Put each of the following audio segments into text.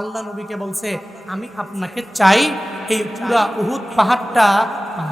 আল্লাহ নবীকে বলছে, আমি আপনাকে চাই এই পুরা উহুদ পাহাড়টা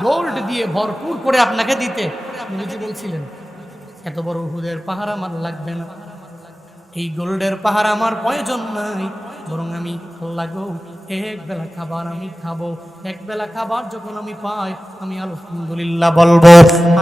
গোল্ড দিয়ে ভরপুর করে আপনাকে দিতে। নবীজি বলছিলেন, এত বড় উহুদের পাহাড় আমার লাগবে না। এই গোল্ডের পাহাড় আমার প্রয়োজন নাই। বরং আমি আল্লাহ এক বেলা খাবার আমি খাব। এক বেলা খাবার যখন আমি পাই, আমি আলহামদুলিল্লাহ বলব।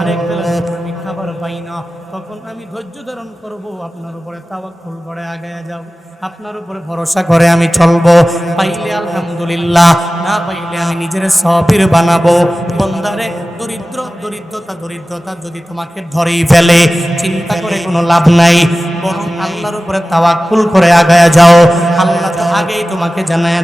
আরেক বেলা যখন আমি খাবার পাই না, তখন আমি ধৈর্য ধারণ করব। আপনার উপরে তাওয়াক্কুল করে আগায় যাব আপনার উপরে ভরসা করে আমি চলবো। পাইলে আলহামদুলিল্লাহ, না পাইলে আমি নিজের সবির বানাবো। বন্দারে, দরিদ্র, দরিদ্রতা দরিদ্রতা যদি তোমাকে ধরেই ফেলে, চিন্তা করে কোনো লাভ নাই। বরং আল্লাহর উপরে তাওয়াক্কুল করে আগায় যাও। আল্লাহ তো আগেই তোমাকে জানায়া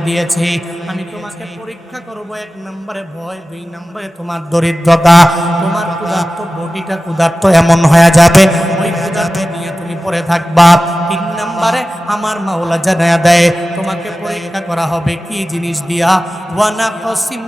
দিয়েছে। আমি তোমাকে পরীক্ষা করব এক নম্বরে ভয়, দুই নম্বরে তোমার দরিদ্রতা। তোমার ক্ষুধার্ত বডিটা ক্ষুধার্ত এমন হয়ে যাবে ওই ক্ষুধার্ত নিয়ে পড়ে থাকবা। তিন নাম্বারে আমার মাওলা জানায়া দেয়, তোমাকে পরীক্ষা করা হবে কি জিনিস দিয়া? ওয়ানা কসিম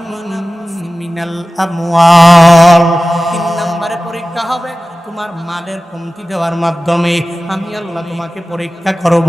মিনাল আমওয়াল। তিন নম্বরে পরীক্ষা হবে তোমার মালের কমতি দেওয়ার মাধ্যমে আমি আল্লাহ তোমাকে পরীক্ষা করব।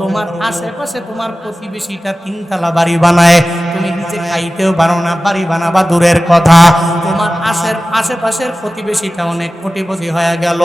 তোমার আশেপাশে তোমার প্রতিবেশীটা তিনতলা বাড়ি বানায়। তুমি নিজে খাইতেও পারো না, বাড়ি বানাবা দূরের কথা। তোমার আশের আশেপাশের প্রতিবেশীটা অনেক কোটিপতি হয়ে গেল,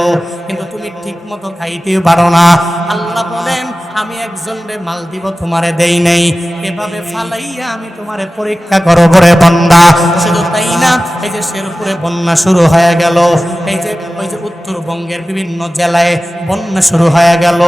কিন্তু তুমি ঠিক মতো খাইতেও পারো না। আল্লাহ বলেন, আমি একজনরে মাল দিব, তোমারে দেই নাই। এভাবে ফালাইয়া আমি তোমারে পরীক্ষা করব রে বন্দা। শুধু তাই না, এই যে শেরপুরে বন্যা শুরু হয়ে গেল। এই যে ওই যে উত্তরবঙ্গের বিভিন্ন জেলায় বন্যা শুরু হয়ে গেল।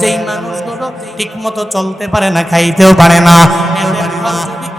যেই মানুষগুলো ঠিক মতো চলতে পারে না, খাইতেও পারে না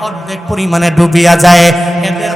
অর্ধেক পরিমাণে ডুবিয়া যায়, এদের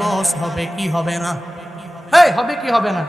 লস হবে কি হবে না? হবে কি হবে না?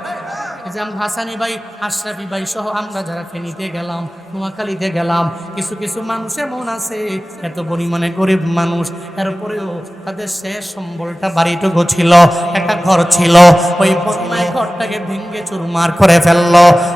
এই যে হাসানি ভাই, আশরাফি ভাই সহ আমরা যারা ফেনীতে গেলাম, নোয়াখালীতে গেলাম, কিছু কিছু মানুষের মন আছে। এত পরিমাণে গরিব মানুষ, এরপরেও তাদের শেষ সম্বলটা বাড়িটুকু ছিল, একটা ঘর ছিল। ওই বন্যায় ঘরটাকে ভেঙ্গে চুরমার করে ফেলল।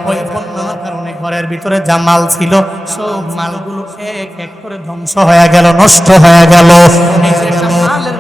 ওই বন্যার কারণে ঘরের ভিতরে যা মাল ছিল, সব মালগুলো এক এক করে ধ্বংস হয়ে গেল, নষ্ট হয়ে গেল।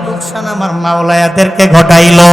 লোকসান আমার মাওলায়াদেরকে ঘটাইলো।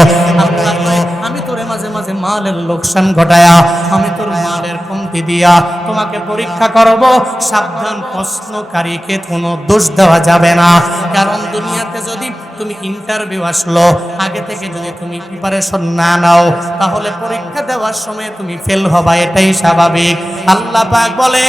আল্লাহ আমি তোরে মাঝে মাঝে মালের লোকসান ঘটায়া, আমি তোর মালের কমতি দিয়া তোমাকে পরীক্ষা করব। সাবধান প্রশ্নকারীকে কোনো দোষ দেওয়া যাবে না। কারণ দুনিয়াতে যদি তুমি ইন্টারভিউ আসলো, আগে থেকে যদি তুমি প্রিপারেশন না নাও, তাহলে পরীক্ষা দেওয়ার সময় তুমি ফেল হবা, এটাই স্বাভাবিক। আল্লাহ পাক বলে,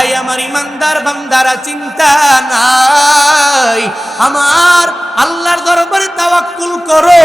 এই আমার ইমানদার বান্দারা, চিন্তা নাই। আমার আল্লাহর দরবারে তাওয়াক্কুল করো।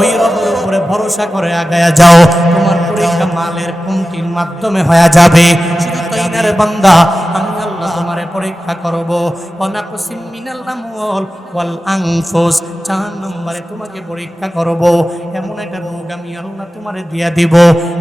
ওই রবের উপরে ভরসা করে আগায়া যাও। তোমার পরীক্ষা মালের কমতির মাধ্যমে হয়ে যাবে। শুধু তাই না রে বান্দা, আমি আল্লাহ তোমারে পরীক্ষা করব। অনাকসিম মিনাল আমওয়াল ওয়াল আনফুস, চার নম্বরে তোমাকে পরীক্ষা করব। এমন একটা রোগ আমি আল্লাহ তোমারে দিয়া দিব।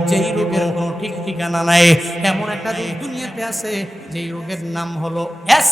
যেই রোগের কোনো ঠিক ঠিকানা নাই। এমন একটা রোগ দুনিয়াতে আছে, যেই রোগের নাম হলো এস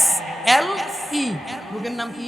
এল ই। রোগের নাম কি?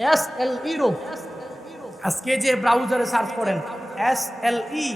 এস এল ই রোগ আজকে যে ব্রাউজারে সার্চ করেন এস এল ই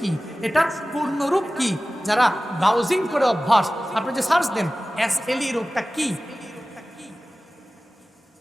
কি? এটার পূর্ণরূপ কি? যারা ব্রাউজিং করে অভ্যাস, আপনি যে সার্চ দেন এস এল ই রোগটা কি?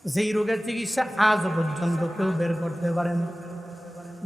যেই রোগের চিকিৎসা আজ পর্যন্ত কেউ বের করতে পারেন।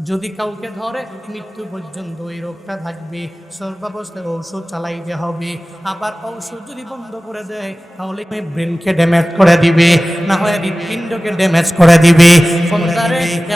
যদি কাউকে ধরে, মৃত্যু পর্যন্ত ওই রোগটা থাকবে। সর্বাবস্থায় ঔষধ চালাইতে হবে। আবার ঔষধ যদি বন্ধ করে দেয়, তাহলে ব্রেনকে ড্যামেজ করে দিবে। না হয় হৃৎপিণ্ডকে ড্যামেজ করে দিবে।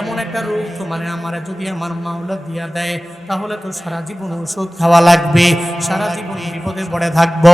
এমন একটা রোগ তোমার আমার যদি আমার মাওলা দিয়া দেয়, তাহলে তো সারা জীবন ওষুধ খাওয়া লাগবে। সারা জীবন বিপদে পড়ে থাকব।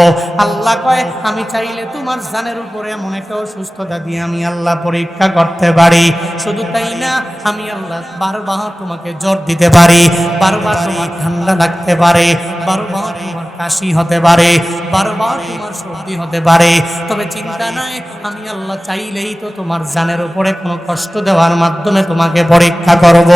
আল্লাহ কয়, আমি চাইলে তোমার জানের উপরে এমন একটা অসুস্থতা দিয়ে আমি আল্লাহ পরীক্ষা করতে পারি। শুধু তাই না, আমি আল্লাহ বারবার তোমাকে জ্বর দিতে পারে। বারবার তোমার ঠান্ডা লাগতে পারে। বারবার তোমার কাশি হতে পারে। বারবার তোমার সর্দি হতে পারে। তবে চিন্তা নাই, আমি আল্লাহ চাইলেই তো তোমার জানের উপরে কোনো কষ্ট দেওয়ার মাধ্যমে তোমাকে পরীক্ষা করব।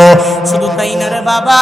শুধু তাই না রে বাবা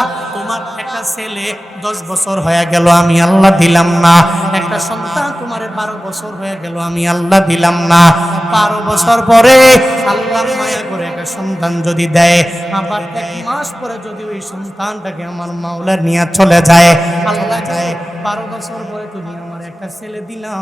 তোমার একটা ছেলে দশ বছর হয়ে গেল, আমি আল্লাহ দিলাম না। একটা সন্তান তোমার বারো বছর হয়ে গেল, আমি আল্লাহ দিলাম না। বারো বছর পরে আল্লাহ মায়া করে একটা সন্তান যদি দেয়, আবার এক মাস পরে যদি ওই সন্তানটাকে আমার মাওলা নিয়ে চলে যায়, আল্লাহ চায়, বারো বছর পরে তুমি আমার একটা ছেলে দিলা,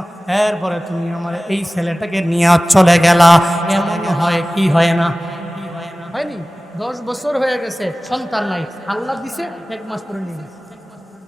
এরপরে তুমি আমার এই ছেলেটাকে নিয়ে চলে গেলা। এমন হয় কি হয় না? হয়নি? দশ বছর হয়ে গেছে, সন্তান নাই। আল্লাহ দিছে, এক মাস পরে নিয়ে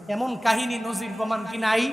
এমন কাহিনী নজির প্রমাণ কি নাই?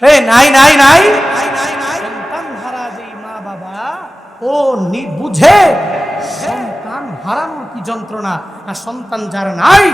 এ, নাই নাই নাই। সন্তান হারা যেই মা বাবা, ও নি- বুঝে সন্তান হারানোর কি যন্ত্রণা? আর সন্তান যার নাই,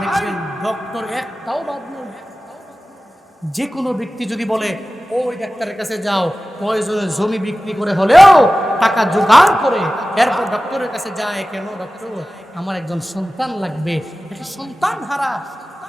দেখবেন ডক্টর একটাও বাদ নেই। যে কোনো ব্যক্তি যদি বলে ওই ডাক্তারের কাছে যাও, প্রয়োজনে জমি বিক্রি করে হলেও টাকা জোগাড় করে এরপর ডক্টরের কাছে যায়, কেন ডক্টর আমার একজন সন্তান লাগবে। একটা সন্তান হারা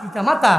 পিতা মাতা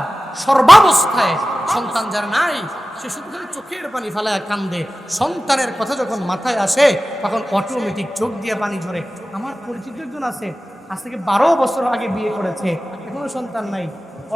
সর্বাবস্থায় সন্তান যার নাই, সে শুধু চোখের পানি ফেলায় কান্দে। সন্তানের কথা যখন মাথায় আসে, তখন অটোমেটিক চোখ দিয়ে পানি ঝরে। আমার পরিচিত একজন আছে, আজ থেকে বারো বছর আগে বিয়ে করেছে, এখনও সন্তান নাই,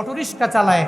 অটোরিক্সা চালায়,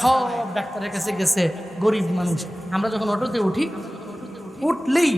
সব ডাক্তারের কাছে গেছে, গরিব মানুষ। আমরা যখন অটোতে উঠি, উঠলেই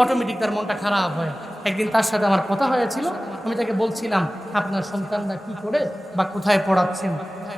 অটোমেটিক তার মনটা খারাপ হয়। একদিন তার সাথে আমার কথা হয়েছিল, আমি তাকে বলছিলাম, আপনার সন্তানরা কি করে বা কোথায় পড়াচ্ছেন?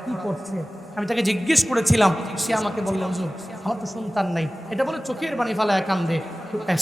কি করছে? আমি তাকে জিজ্ঞেস করেছিলাম, সে আমাকে বলল, হুজুর, আমার তো সন্তান নাই। এটা বলে চোখের পানি ফেলায় কান্দে।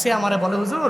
সে আমারে বলে, হুজুর,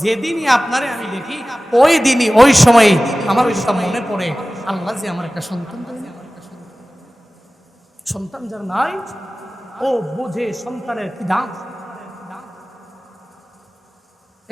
যেদিনই আপনারে আমি দেখি, ওই দিনই, ওই সময়ই আমার ওই কথা মনে পড়ে। আল্লাহ যে আমার একটা সন্তান। সন্তান যার নাই, ও বোঝে সন্তানের কি দাম।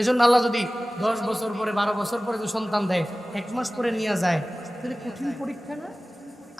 এই জন্য আল্লাহ যদি দশ বছর পরে, বারো বছর পরে যদি সন্তান দেয়, এক মাস পরে নিয়ে যায়, তাহলে কঠিন পরীক্ষা না?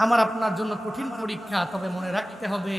আমার আপনার জন্য কঠিন পরীক্ষা, তবে মনে রাখতে হবে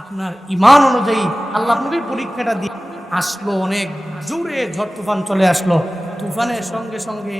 আপনার ইমান অনুযায়ী আল্লাহ আপনাকে পরীক্ষাটা দিয়ে আসলো, অনেক জোরে ঝড় তুফান চলে আসলো। তুফানের সঙ্গে সঙ্গে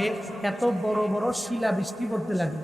এত বড় বড় শিলা বৃষ্টি পড়তে লাগল।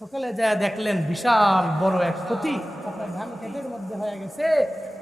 সকালে যা দেখলেন, বিশাল বড় এক ক্ষতি। আপনার ধান ক্ষেতের মধ্যে হয়ে গেছে।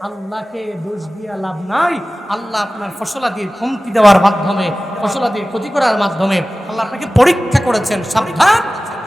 আল্লাহকে দোষ দিয়া লাভ নাই। আল্লাহ আপনার ফসলাদির কমতি দেওয়ার মাধ্যমে, ফসলাদির ক্ষতি করার মাধ্যমে আল্লাহ আপনাকে পরীক্ষা করেছেন। সাবধান,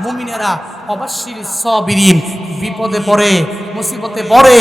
মুমিনেরা। অবশ্যই সবিরিন বিপদে পড়ে, মুসিবতে পড়ে,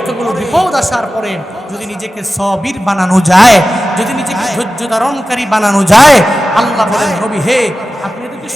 এতগুলো বিপদ আসার পরে যদি নিজেকে সবির বানানো যায়, যদি নিজেকে ধৈর্য ধারণকারী বানানো যায়, আল্লাহ বলেন, রবি হে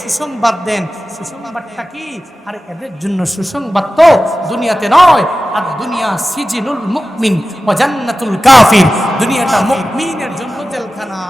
সুসংবাদ দেন, সুসংবাদটা কি? আর এদের জন্য সুসংবাদ তো দুনিয়াতে নয়। আর দুনিয়া সিজিনুল মুকমিন জান্নাতুল কাফির। দুনিয়াটা মুকমিনের জন্য জেলখানা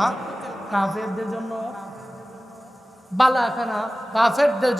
কাফেরদের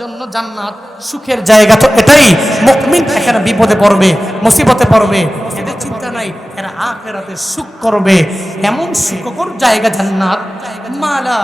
জন্য জান্নাত। সুখের জায়গা তো এটাই। বিপদে পড়বে, মুসিবতে এদের চিন্তা নাই, এরা সুখ করবে। এমন সুখকর জায়গা জান্নাত। মালা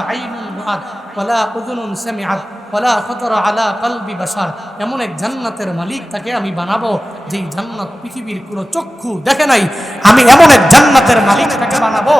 ওয়ালা উযুনুন সামিআত ওয়ালা খাতারা আলা কলবি বাশার। এমন এক জান্নাতের মালিক তাকে আমি বানাবো, যেই জান্নাত পৃথিবীর কোনো চক্ষু দেখে নাই। আমি এমন এক জান্নাতের মালিক তাকে বানাবো,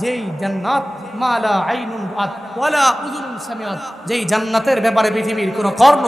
যেই জান্নাত মালা আইনুন রাত ওয়ালা উযুনুন সামিআত, যেই জান্নাতের ব্যাপারে পৃথিবীর কোনো কর্ণ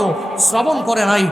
শ্রবণ করে নাই।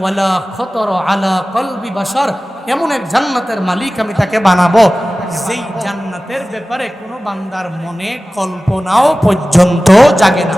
ওয়ালা খতর আলা কলবি বাশার, এমন এক জান্নাতের মালিক আমি তাকে বানাবো যেই জান্নাতের ব্যাপারে কোনো বান্দার মনে কল্পনাও পর্যন্ত জাগে না।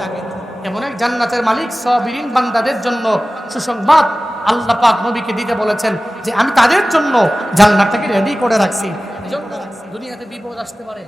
জাগে না। এমন এক জান্নাতের মালিক, সবিরিন বান্দাদের জন্য সুসংবাদ আল্লাহ পাক নবীকে দিতে বলেছেন যে, আমি তাদের জন্য জান্নাতটাকে রেডি করে রাখছি। দুনিয়াতে বিপদ আসতে পারে,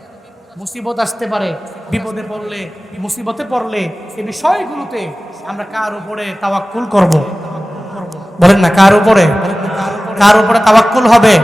মুসিবত আসতে পারে, বিপদে পড়লে, মুসিবতে পড়লে এই বিষয়গুলোতে আমরা কার উপরে তাওয়াক্কুল করব? বলেন না, কার উপরে? কার উপরে তাওয়াক্কুল হবে?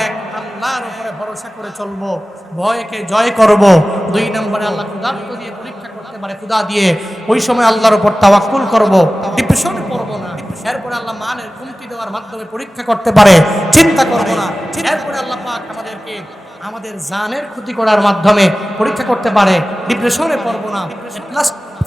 এক আল্লাহর উপরে ভরসা করে চলবো, ভয়কে জয় করব। দুই নম্বরে আল্লাহ ক্ষুধার্ত দিয়ে পরীক্ষা করতে পারে, ক্ষুধা দিয়ে। ওই সময় আল্লাহর উপর তাওয়াক্কুল করব, ডিপ্রেশনে পড়ব না। এরপরে আল্লাহ মানের কমতি দেওয়ার মাধ্যমে পরীক্ষা করতে পারে, চিন্তা করব না। এরপরে আল্লাহ পাক আমাদেরকে আমাদের জানের ক্ষতি করার মাধ্যমে পরীক্ষা করতে পারে, ডিপ্রেশনে পড়ব না।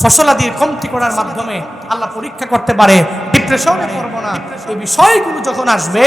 ফসলাদির কমতি করার মাধ্যমে আল্লাহ পরীক্ষা করতে পারে ডিপ্রেশনে পড়ব না। এই বিষয়গুলো যখন আসবে,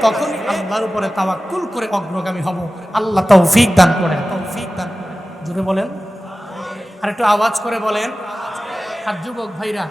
তখনই আল্লাহর উপরে তাওয়াক্কুল করে অগ্রগামী হব। আল্লাহ তৌফিক দান করে তৌফিক দান। জুড়ে বলেন। আর একটু আওয়াজ করে বলেন। আর যুবক ভাইরা,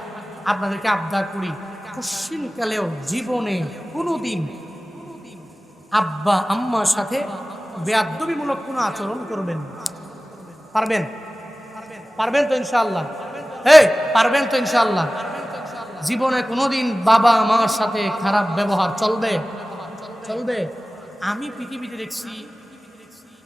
আপনাদেরকে আবদার করি কশিনকালেও জীবনে কোনোদিন আব্বা, আম্মার সাথে বেয়াদ্দবিমূলক কোনো আচরণ করবেন। পারবেন? পারবেন তো ইনশাআল্লাহ? এই, পারবেন তো ইনশাল্লাহ জীবনে কোনোদিন বাবা, মার সাথে খারাপ ব্যবহার চলবে? চলবে। আমি পৃথিবীতে দেখছি,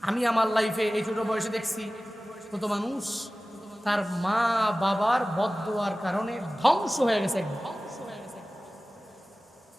আমি আমার লাইফে এই ছোট বয়সে দেখছি, কত মানুষ তার মা, বাবার বদোয়ার কারণে ধ্বংস হয়ে গেছে।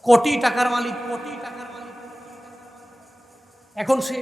কোটি টাকার মালিক, কোটি টাকার মালিক। এখন সে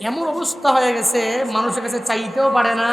এমন অবস্থা হয়ে গেছে, মানুষের কাছে চাইতেও পারে না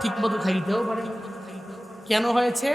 ঠিক মতো খাইতেও পারে না। কেন হয়েছে?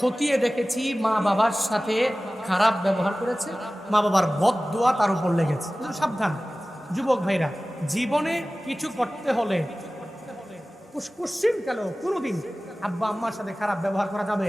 খতিয়ে দেখেছি, মা বাবার সাথে খারাপ ব্যবহার করেছে। মা বাবার বদ দোয়া তার উপর লেগেছে। সাবধান, যুবক ভাইরা, জীবনে কিছু করতে হলে কুসকুসিন কেন? কোনোদিন আব্বা আম্মার সাথে খারাপ ব্যবহার করা যাবে?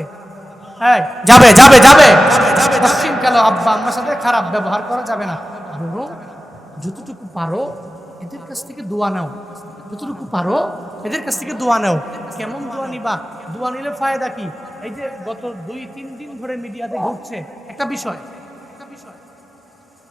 হ্যাঁ যাবে যাবে যাবে। পশ্চিম আব্বা আম্মার সাথে খারাপ ব্যবহার করা যাবে না? যতটুকু পারো এদের কাছ থেকে দোয়া নাও। যতটুকু পারো, এদের কাছ থেকে দোয়া নাও। কেমন দোয়া নিবা? দোয়া নিলে ফায়দা কি? এই যে গত দুই, তিন দিন ধরে মিডিয়াতে ঘুরছে, একটা বিষয়। একটা বিষয়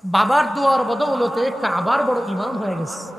বাবার দোয়ার বদৌলতে কাবার বড় ইমাম হয়ে গেছে।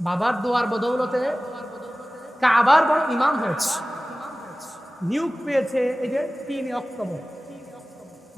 বাবার দোয়ার বদৌলতে কাবার বড় ইমাম হয়েছে। নিয়োগ পেয়েছে এই যে তিন অক্টোবর।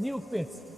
নিয়োগ পেয়েছে।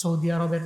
সৌদি আরবের।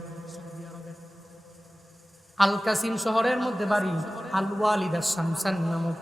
আল কাসিম শহরের মধ্যে বাড়ি আল ওয়ালিদা শামসান নামক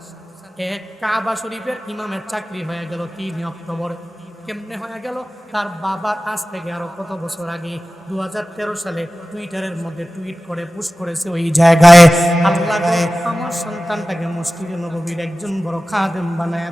এক কাবা শরীফের ইমামের চাকরি হয়ে গেল তিন অক্টোবর। কেমনে হয়ে গেল? তার বাবার আজ থেকে আরও কত বছর আগে দু হাজার তেরো সালে টুইটারের মধ্যে টুইট করে পুশ করেছে ওই জায়গায়, আল্লাহ আমার সন্তানটাকে মসজিদে নববীর একজন বড় খাদেম বানায়া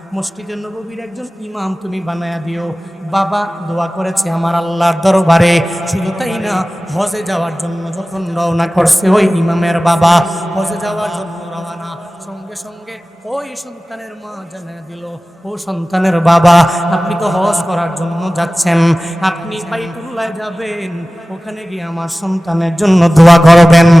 মসজিদে নববীর একজন ইমাম তুমি বানায়া দিও। বাবা দোয়া করেছে আমার আল্লাহর দরবারে। শুধু তাই না, হজে যাওয়ার জন্য যখন রওনা করছে ওই ইমামের বাবা, হজে যাওয়ার জন্য রওনা। সঙ্গে সঙ্গে ওই সন্তানের মা জানা দিল, ও সন্তানের বাবা, আপনি তো হজ করার জন্য যাচ্ছেন। আপনি বাইতুল্লাহ যাবেন, ওখানে গিয়ে আমার সন্তানের জন্য দোয়া করবেন।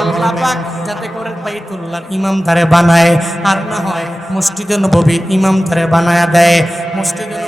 আল্লাহ পাক যাতে করে বাইতুল্লাহ ইমাম ধারে বানায়। আর না হয় মসজিদে নববীর ইমাম ধারে বানায়া দেয়, মসজিদে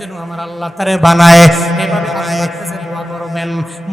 যেন আমার আল্লাহ তারে বানায়। এভাবে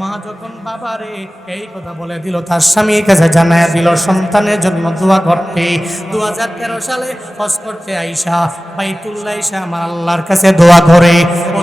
মা যখন বাবারে এই কথা বলে দিল, তার স্বামীর কাছে জানায় দিল, সন্তানের জন্য দোয়া করতে। দু হাজার তেরো সালে হজ করতে আইসা, বাইতুল্লাহ আইসা আমার আল্লাহর কাছে দোয়া করে, ও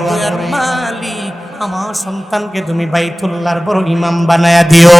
আমার সন্তানকে তুমি বাইতুল্লাহর বড় ইমাম বানায়া দিও।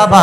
বাবা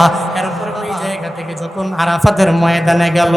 যখন আরাফাতের ময়দানে গেল,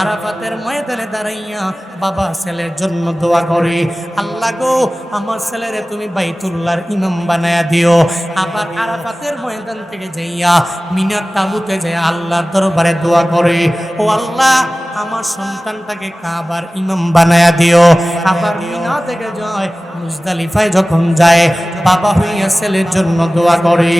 আরাফাতের ময়দানে দাঁড়াইয়া বাবা ছেলের জন্য দোয়া করে, আল্লাহ গো, আমার ছেলেরে তুমি বাইতুল্লার ইমাম বানায়া দিও। আবার আরাফাতের ময়দান থেকে যাইয়া মিনার তাবুতে যাইয়া আল্লাহর দরবারে দোয়া করে, ও আল্লাহ আমার সন্তানটাকে কাবার ইমাম বানায়া দিও। আবার মিনা থেকে যায়, মুজদালিফায় যখন যায়, বাবা হইয়া ছেলের জন্য দোয়া করে,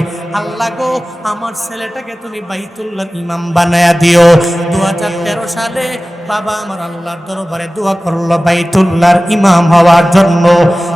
আল্লাহ গো, আমার ছেলেটাকে তুমি বাইতুল্লাহ ইমাম বানায়া দিও। দু হাজার তেরো সালে বাবা আমার আল্লাহর দরবারে দোয়া করল বাইতুল্লাহর ইমাম হওয়ার জন্য।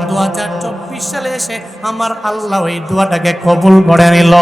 দু সালে এসে আমার আল্লাহ ওই দোয়াটাকে কবুল করে নিল।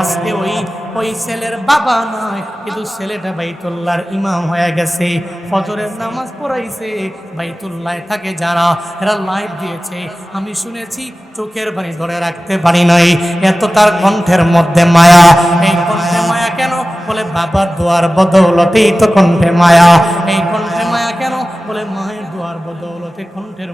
আজকে ওই ওই ছেলের বাবা নয়, কিন্তু ছেলেটা বাইতুল্লাহর ইমাম হয়ে গেছে। ফজরের নামাজ পড়াইছে, বাইতুল্লাহ থাকে যারা, এরা লাইভ দিয়েছে। আমি শুনেছি চোখের পানি ধরে রাখতে পারি নাই। এত তার কণ্ঠের মধ্যে মায়া। এই কণ্ঠে মায়া কেন? বলে, বাবার দোয়ার বদৌলতেই তো কণ্ঠে মায়া। এই কণ্ঠে মায়া কেন? বলে, মায়ের বদৌলতে কণ্ঠের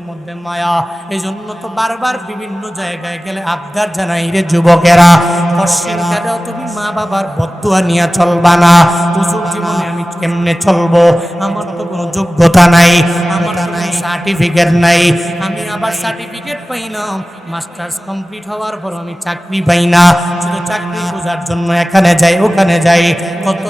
মধ্যে মায়া। এই জন্য তো বারবার বিভিন্ন জায়গায় গেলে আবদার জানাই রে যুবকেরা। কষ্টের কাজেও তুমি মা বাবার বদুয়া নিয়ে চলবা না। হুজুর জীবনে আমি কেমনে চলবো? আমার তো কোনো যোগ্যতা নাই। আমার সার্টিফিকেট নাই। আমি আবার সার্টিফিকেট পাইলাম। মাস্টার্স কমপ্লিট হওয়ার পর আমি চাকরি পাই না। শুধু চাকরি খোঁজার জন্য এখানে যাই, ওখানে যাই। কত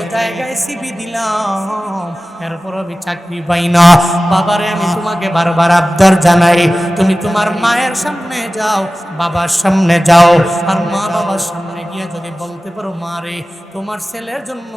জায়গায় সিবি দিলাম। এরপর আমি চাকরি পাই না। বাবারে, আমি তোমাকে বারবার আবদার জানাই, তুমি তোমার মায়ের সামনে যাও, বাবার সামনে যাও। আর মা বাবার সামনে গিয়ে যদি বলতে পারো, মা রে, তোমার ছেলের জন্য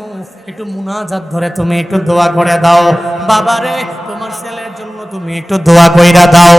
একটু মুনাজাত ধরে তুমি একটু দোয়া করে দাও। বাবারে, তোমার ছেলের জন্য তুমি একটু দোয়া কইরা দাও।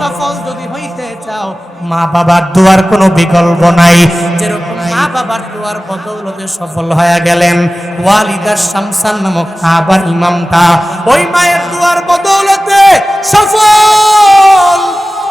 সফল যদি হইতে চাও মা বাবার দোয়ার কোনো বিকল্প নাই। যেরকম মা বাবার দোয়ার বদৌলতে সফল হয়ে গেলেন ওয়ালিদার শামসান নামক আবার ইমামটা। ওই মায়ের দোয়ার বদৌলতে সফল।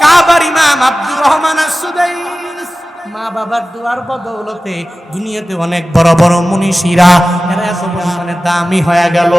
কাবার ইমাম আব্দুর রহমান আসুদাইস মা বাবার দোয়ার বদৌলতে দুনিয়াতে অনেক বড় বড় মনীষীরা এরা এত পরিমাণে দামি হয়ে গেল।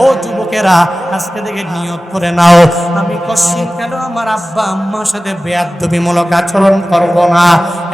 ও যুবকেরা আজকে থেকে নিয়ত করে নাও। আমি কশ্চিন কেন আমার আব্বা আম্মার সাথে বেয়াদবিমূলক আচরণ করব না?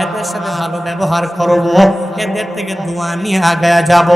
এদের সাথে ভালো ব্যবহার করব, এদের থেকে দোয়া নিয়ে আগায়া যাব।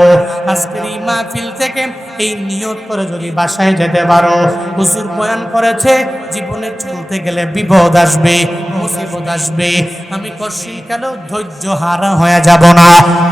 আজকের এই মাহফিল থেকে এই নিয়ত করে যদি বাসায় যেতে পারো, হুজুর বয়ান করেছে, জীবনে চলতে গেলে বিপদ আসবে, মুসিবত আসবে। আমি কশি কেন ধৈর্য হারা হয়ে যাব না?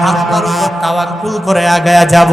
আল্লাহর উপর তাওয়াক্কুল করে আগায়া যাব।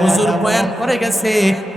হুজুর বয়ান করে গেছে।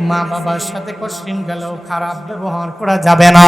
মা বাবার সাথে কঠিন গেলেও খারাপ ব্যবহার করা যাবে না।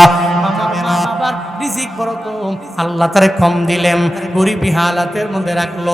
তো আল্লাহ তারে কম দিলেন গরিবি হালাতের মধ্যে রাখল।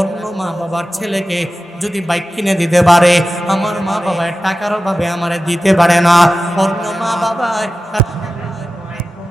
অন্য মা বাবার ছেলেকে যদি বাইক কিনে দিতে পারে, আমার মা বাবার টাকার অভাবে আমারে দিতে পারে না। অন্য মা বাবায়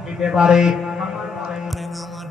দিতে পারে।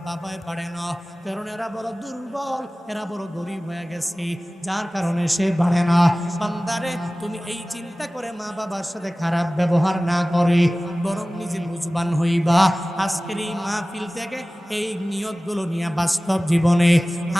বাবাই পারে না। কারণ এরা বড় দুর্বল, এরা বড় গরিব হয়ে গেছে। যার কারণে সে বাড়ে না। বান্দারে, তুমি এই চিন্তা করে মা বাবার সাথে খারাপ ব্যবহার না করে, বরং নিজে বুঝবান হইবা। আজকের এই মাহফিল থেকে এই নিয়তগুলো নিয়ে বাস্তব জীবনে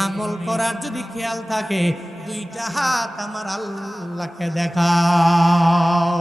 আমল করার যদি খেয়াল থাকে দুইটা হাত আমার আল্লাহকে দেখাও।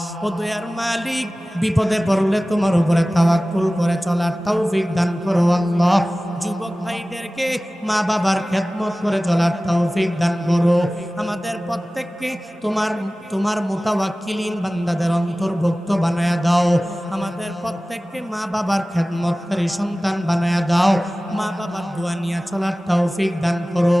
ও দয়ার মালিক, বিপদে পড়লে তোমার উপরে তাওয়াক্কুল করে চলার তৌফিক দান করো আল্লাহ। যুবক ভাইদেরকে, মা বাবার খেদমত করে চলার তৌফিক দান করো। আমাদের প্রত্যেককে তোমার তোমার মোতাওয়াক্কিলিন বান্দাদের অন্তর্ভুক্ত বানায়া দাও। আমাদের প্রত্যেককে মা বাবার খেদমতকারী সন্তান বানায়া দাও। মা বাবার দোয়া নিয়ে চলার তৌফিক দান করো।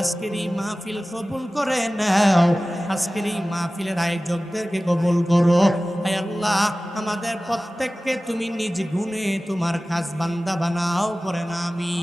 আজকের এই মাহফিল কবুল করে নাও। আজকের এই মাহফিলের আয়োজকদেরকে কবুল করো। আয় আল্লাহ, আমাদের প্রত্যেককে তুমি নিজ গুণে তোমার খাস বান্দা বানাও করে না আমি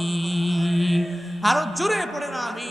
আরও জোরে পড়ে না আমি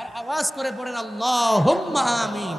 আর আওয়াজ করে পড়েন আল্লাহ আমিন।